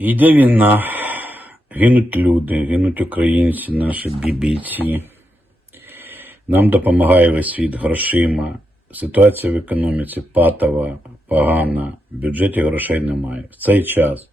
Йде війна, гинуть люди, гинуть українці, наші бібійці. Нам допомагає весь світ грошима. Ситуація в економіці патова, погана, в бюджеті грошей немає. В цей час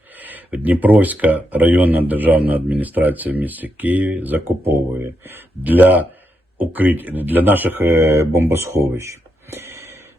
Дніпровська районна державна адміністрація в місті Києві закуповує для укриття для наших е, бомбосховищ.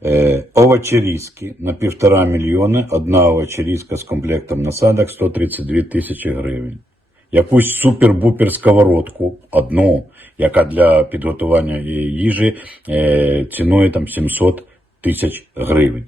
Е, овочерізки на півтора мільйони, одна овочерізка з комплектом насадок 132 тисячі гривень. Якусь супер-бупер сковородку, одну, яка для підготування їжі е, ціною там 700 тисяч гривень.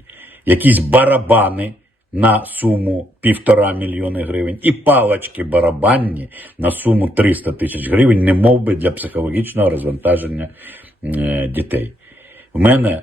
Якісь барабани на суму півтора мільйони гривень і палочки барабанні на суму 300 тисяч гривень, не би для психологічного розвантаження е, дітей. У мене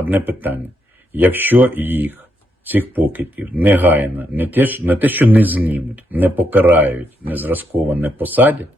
одне питання. Якщо їх, цих покидьків, негайно, не те, не те, що не знімуть, не покарають, не зразково не посадять,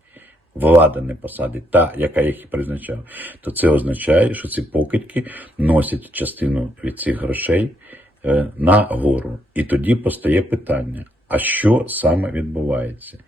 влада не посадить, та, яка їх і призначала, то це означає, що ці покидьки носять частину від цих грошей е, на гору. І тоді постає питання: а що саме відбувається?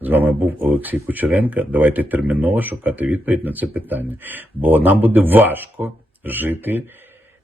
З вами був Олексій Кучеренко. Давайте терміново шукати відповідь на це питання. Бо нам буде важко жити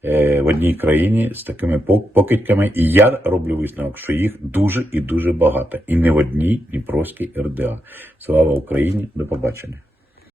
в одній країні з такими пок- покидьками. І я роблю висновок, що їх дуже і дуже багато. І не в одній Дніпровській РДА. Слава Україні! До побачення.